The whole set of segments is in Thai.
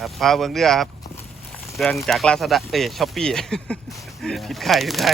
ครับพาเบิงเรือครับเครื่องจากลาซาด้าเอ้ช้อปปี้คิดไข่คิดไข่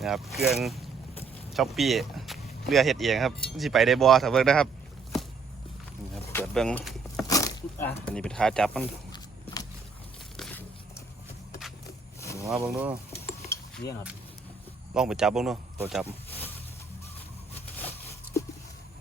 นะครับเครื่องช้อปปี้เรือเห็ดเองครับสิไปได้บอถ้าเบิงนะครับนี่ครับเปิดเบิงอะอันนี้เป็นท้าจับมันดูว่าเบิงดูเรียกครับลองไปจับเบิงดูตัวจับ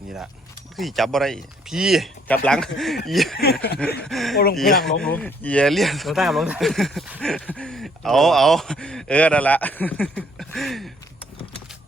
นี่แหละ คือสิจับอะไรพี่จับหลังอีโอ้ลงเพียงลงลงเอียเลียนลงใต้ลงใต้เอาเอาเออนั่นละ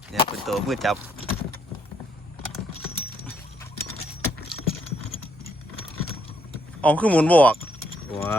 เนี่ยเป็นตัวมือจับเอาคือหมุนบอกว้า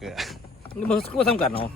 เออ นี่ มันก็ทำกันเนาะ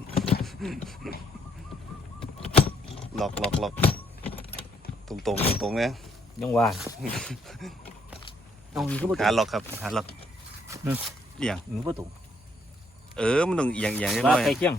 ล็อกล็อกล็อกตรงตรงตรงตรงๆเนี่ยยังว่าเอาขึ้นประตูหาล็อกครับหาล็อกอืมเอียงหนึ่งประตูเออมันต้องเอียงเอียงใช่ไหว่ามใกล้เคียง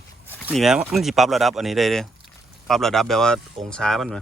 นี่แม่มันที่ปรับระดับอันนี้ได้เลยปรับระดับแบบว่าองศามันไหม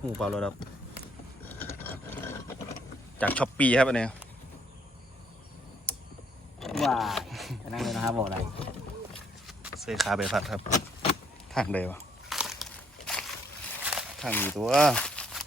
หูปรับระดับ จากช้อปปี้ครับอันนี้ว้าจะนั่งเลยนะครับบอกอะไร เสยขาไปพัดครับ ทางใดวะทางนี้ตัว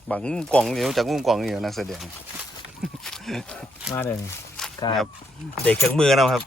บังมุมกล่องเดียวจากมุมกล่องเดียวนักแสดงมาเดินครัครับบเด็กเครื่องมือนะครับ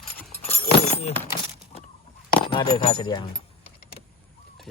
มาเดินคาเสดียง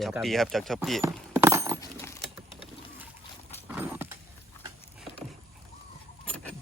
ช้อปปี้ครับจากช้อปปี้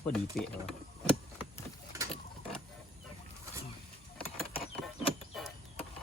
ก็ดีเป๊ะเลย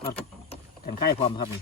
มาแทน ไข่พร้อมครับนี่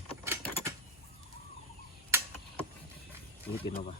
รู้เป็นหรือเปล่า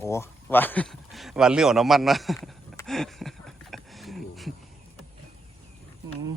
โอ้ว่าว่าเลี้ยวน้ำมันนะอืม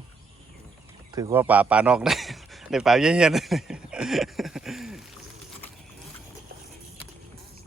ถือว่าป่าป่านอกได้ในป่าเย็นๆ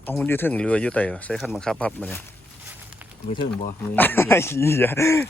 เอามันอยู่ถึงเรืออยู่ไต่วะใส่ขั้นบังคับพับมาเนี่ย ไม่ถึงบ่มือไอ้เหี้ย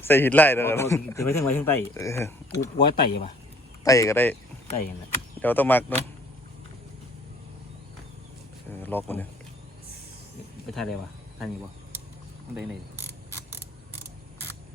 ใส่หินไล่แล้วครับจะไม่ถึงไว้ถึงไตเออกูไว้ไตป่ะไต่ก็ได้ไตกันแหละเดี๋ยวต้องมักเนาะเออล็อกมันเนี่ยไปท่าได้ป่ะท่านี้ป่ะมันได้ไหน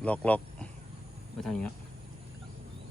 ล็อกล็อกไปทางนี้เนาะ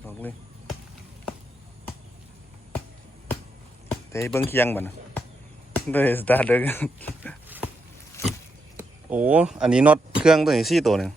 ล็อกเลยแต่ให้เบิ้งเคียงมันนะด้วยสตาร์ทเลย โอ้ อันนี้น็อตเครื่องตัวนี้สี่ตัวหนึ่ง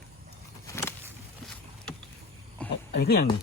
อันนี้คืออย่างนี้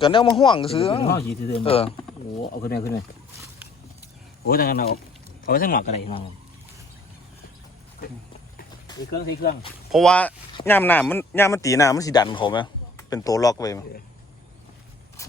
กันเอามาห่วงซื้อเป็นห้องสีเดิมเออโอ้เอาขึ้นเลยขึ้นเลยโอ้ทางนั้นเอาเอาไว้ข้างนอกก็ได้น้องใส่เครื่องใส่เครื่อง เพราะว่าย่ามน้ำมันย่ามมันตีน้ำมันสีดันเขาไหมเป็นตัวล็อกไว้มั้ย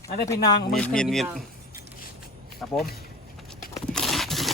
อันนี้เป็นนางมีดมีดมีดครับผม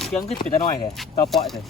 เครื่องขึ้นปิดตะน้อยเลยต่อเปาะเลย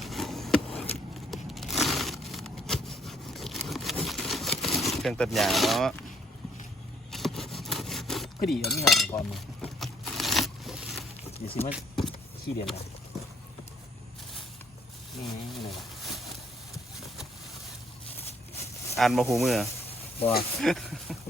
เครื่องตัดหญ้าเนาะก็ดีแล้วมีความความมือเดี๋ยวสิมันขี้เดียนเลยนี่อะไรวะอ่านมาหูมือบ่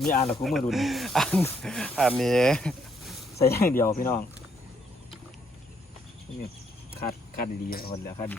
มีอ่านหรอคุณมือดูนี่อ่านอันนี้ใส่อย่างเดียวพี่น้องนี่คาดคาดดีๆคนแล้วคาดดี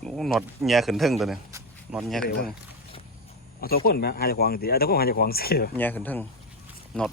โอ้น็อตแง่ขึ้นเทึ่งตัวเนี่ยนอตแง่ขึ้นเทึ่ง เอาตัวคนมาหาเจะควางสิเอาตัวคนหาเจะควางเสียแง่ขึ้นเทึงน็อต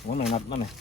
โอ้หน่อยนัดมันหน่อย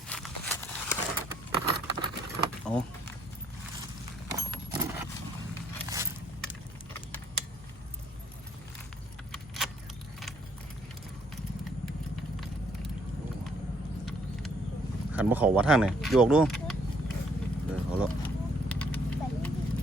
ขันมาเขาวัดทางไหนโยกดูเออเขาแล้ว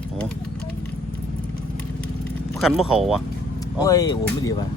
โอ้ ขันมาเขาวะโอ้ยโอ้ไม่ดีป่ะ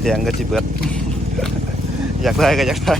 เตียงก็จิเบิด อยากได้ก็อยากได้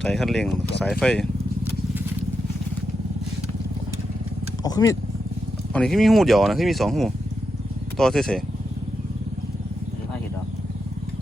ใส่คันเร่งสายไฟอ๋อคือมีอันนี้คือมีหูเดียวนะคือมีสองหูต่อเฉยนี่ผ้าเห็ดดอก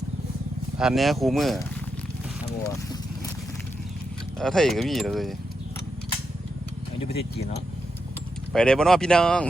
ๆอันเนี้ยคูมือถ้าบัวเออไทยก็มีเลยอันนี้ประเทศจีนเนาะไปได้บ่เนอพี่น้อง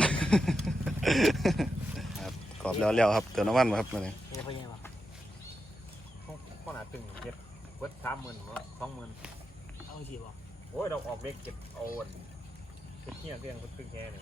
ครับกรอบแล้วแล้วครับเติมน้ำมันมาครับมาเลยนี่พ่อใหญ่ปะข้อหนาตึงเจ็ด เวิร์ดสามหมื่นวะสองหมื่นเอาสิบ่โอ้ยเราออกเลขเจ็ดเอาอันเจ็ดเที่ยงเที่ยงตึงแค่นี่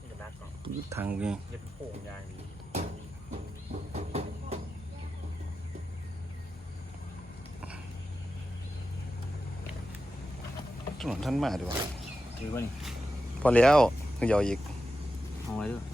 นี่ก็นักเนาะทางนี้เย็ดโป่งยางดีถนนท่านมาดีกว่าถือว่านี่พอแล้วยาวอีกเอาไว้ด้วย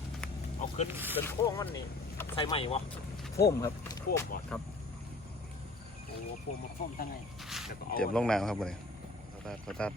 เอาขึ้นขึ้นโค้งมันนี่ใส่ใหม่วะโฟมครับพวกบอดโอ้โฟมมาโฟมทั้งไงแต่ก็เอาเตรียมลงน้ำครับมาเลยสตาร์ทสตาร์ท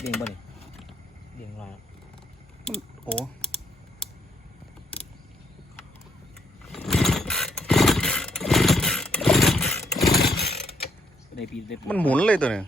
เลี้ยงบ่นี่เลี้ยงลอยโอ้ในปีเล็บมันหมุนเลยตัวเนี้ย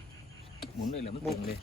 หมุนเลยเหรอมันตรงเลย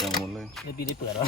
อย่างหมุนเลยในปีได้เปิดเหรอ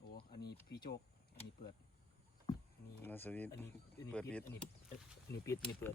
โอ้อันนี้พี่โจกอันนี้เปิดอันนี้ มา สวิตช์อันนี้อันนี้เปิดปิปิดดอันนี้อันนี้ปิดอันนี้เปิด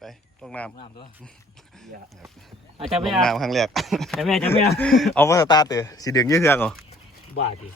ไปลงน้ลงน้ำตัวอย่าอาจจะำลไม่งเอาน้ำครั้งแรกจะไม่เอาจะไม่เอาเอามาสตาร์ทเตอสีเดืองยืดเครื่องเหรอบ้าดิ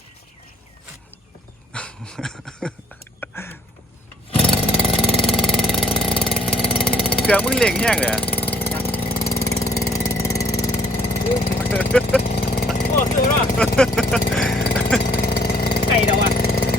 เครื่องมึงเล่งแห้งเลยอะโอ้คือว่าไก่เราอะ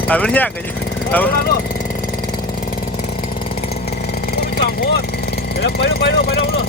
อันมันแห้งกันอยู่เอาเอาลูกโอ้เป็นกล่องโคตรเดี๋ยวเราไปดูไปดูไปดูดู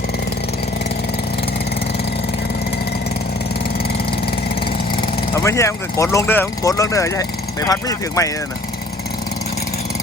เอาไม่แห้งมันก็กดลงเด้อมันกดลงเด้อใช่ในพัดไม่ถึงไม่เนี่ยนะ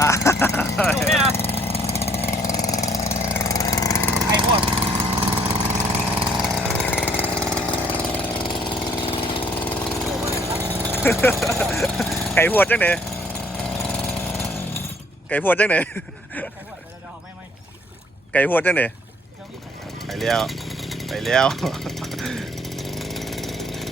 อะดูเนี่ยไอ้พวก ไก่พวดจังไหนไก่พวดจังไหนไก่พวดจังไหนไปแล้ว ไปแล้ว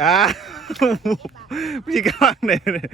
อยดิอะพี่กำลังไหนเนี่ย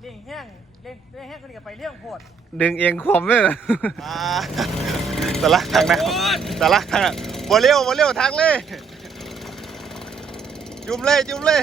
เลี้ยงแห้งเลี้ยงเลี้ยงแห้งก็นี่ก็ไปเลี้ยงโพดดึงเอียงคอมเลยนะตะลักทางนะตะลักทางอะบ่เร็วบ่เร็วทางเลย จุ่มเลยจุ่มเลย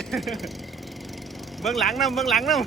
เบื้องหลังนะเบื้องหลังนะ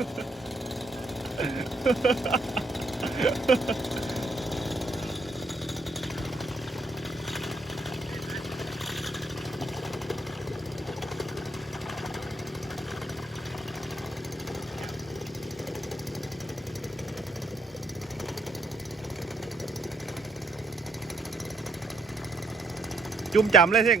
จุ่มจำเลยเท่ง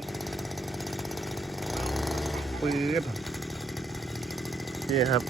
ปื๊ดนี่ครับ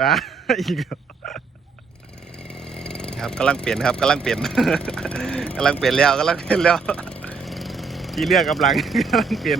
อะอีกแล้วครับกำลังเปลี่ยนครับกำลังเปลี่ยนกำลังเปลี่ยนแล้วกำลังเปลี่ยนแล้ว ที่เลือกกำลังกำลังเปลี่ยน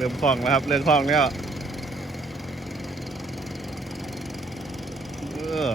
เริ่มคล่องแล้วครับ เริ่มคล่องแล้ว เออ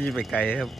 ขี่ไปไกลครับ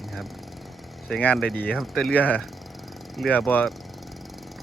นี่ครับ ใช้งานได้ดีครับ แต่เรือเรือบ่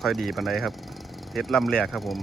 ค่อยดีปานใดครับเฮ็ดลำแรกครับผม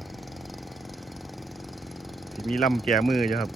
มีลำแก่มืออยู่ครับ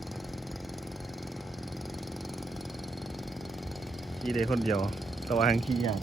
ขี่ได้คนเดียวแตัวาหางขี่ยาก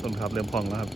ต้นครับเริ่มพองแล้วครับ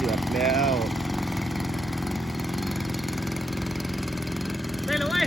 เดือดแล้ว ได้เลยเว้ย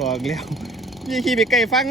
บอกแล้วยี่ขี่ไปไกลฟัง